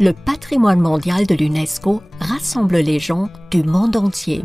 le patrimoine mondial de l'UNESCO rassemble les gens du monde entier.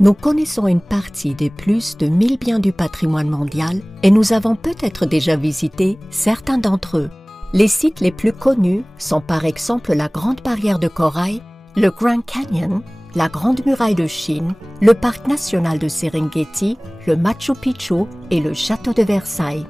Nous connaissons une partie des plus de 1000 biens du patrimoine mondial et nous avons peut-être déjà visité certains d'entre eux. Les sites les plus connus sont par exemple la Grande Barrière de Corail, le Grand Canyon, la Grande Muraille de Chine, le Parc national de Serengeti, le Machu Picchu et le Château de Versailles.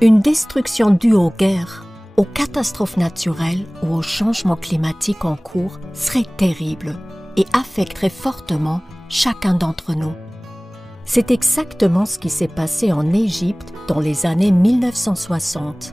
Une destruction due aux guerres, aux catastrophes naturelles ou au changement climatique en cours serait terrible et affecterait fortement chacun d'entre nous. C'est exactement ce qui s'est passé en Égypte dans les années 1960.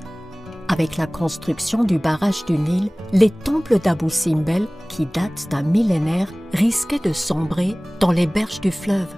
Avec la construction du barrage du Nil, les temples d'Abu Simbel, qui datent d'un millénaire, risquaient de sombrer dans les berges du fleuve.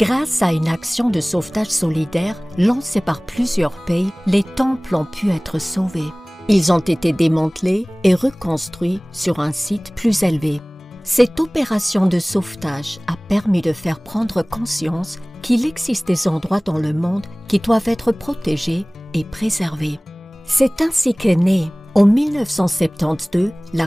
Grâce à une action de sauvetage solidaire lancée par plusieurs pays, les temples ont pu être sauvés. Ils ont été démantelés et reconstruits sur un site plus élevé. Cette opération de sauvetage a permis de faire prendre conscience qu'il existe des endroits dans le monde qui doivent être protégés et préservés. C'est ainsi qu'est née, en 1972, la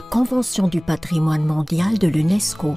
Convention du patrimoine mondial de l'UNESCO.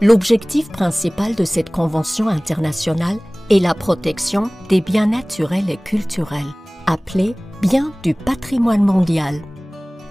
L'objectif principal de cette convention internationale est la protection des biens naturels et culturels, appelés biens du patrimoine mondial.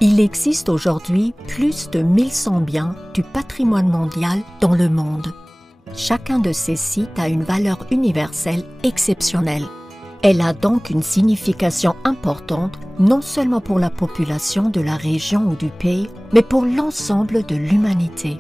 Il existe aujourd'hui plus de 1100 biens du patrimoine mondial dans le monde. Chacun de ces sites a une valeur universelle exceptionnelle. Elle a donc une signification importante non seulement pour la population de la région ou du pays, mais pour l'ensemble de l'humanité.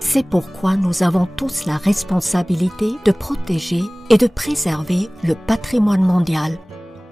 C'est pourquoi nous avons tous la responsabilité de protéger et de préserver le patrimoine mondial.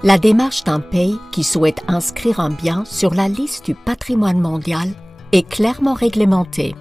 La démarche d'un pays qui souhaite inscrire un bien sur la liste du patrimoine mondial est clairement réglementée.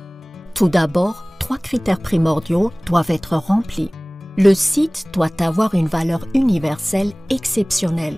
Tout d'abord, trois critères primordiaux doivent être remplis. Le site doit avoir une valeur universelle exceptionnelle.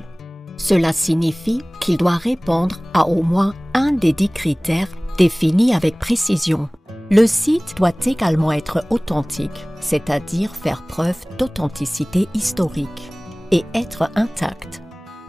Cela signifie qu'il doit répondre à au moins un des dix critères définis avec précision. Le site doit également être authentique, c'est-à-dire faire preuve d'authenticité historique, et être intact.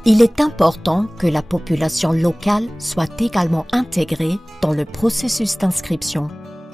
Il est important que la population locale soit également intégrée dans le processus d'inscription.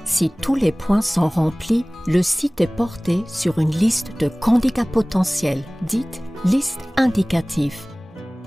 Si tous les points sont remplis, le site est porté sur une liste de candidats potentiels, dite liste indicative.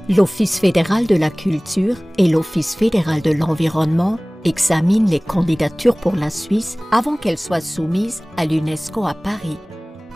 L'Office fédéral de la culture et l'Office fédéral de l'environnement examine les candidatures pour la Suisse avant qu'elles soient soumises à l'UNESCO à Paris.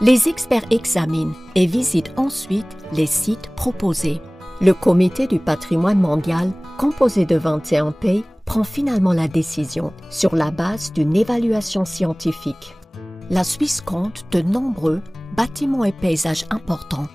Les experts examinent et visitent ensuite les sites proposés. Le comité du patrimoine mondial, composé de 21 pays, prend finalement la décision sur la base d'une évaluation scientifique. La Suisse compte de nombreux bâtiments et paysages importants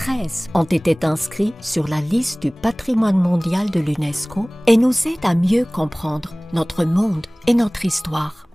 13 ont été inscrits sur la liste du patrimoine mondial de l'UNESCO et nous aident à mieux comprendre notre monde et notre histoire.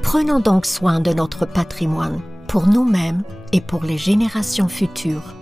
Prenons donc soin de notre patrimoine pour nous-mêmes et pour les générations futures.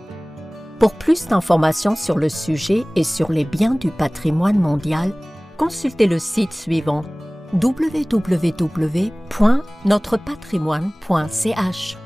Pour plus d'informations sur le sujet et sur les biens du patrimoine mondial, consultez le site suivant www.notrepatrimoine.ch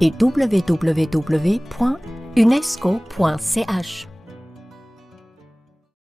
et www unesco.ch